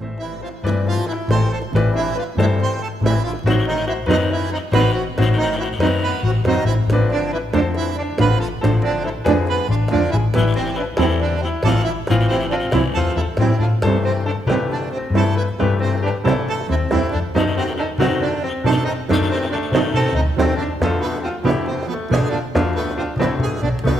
Música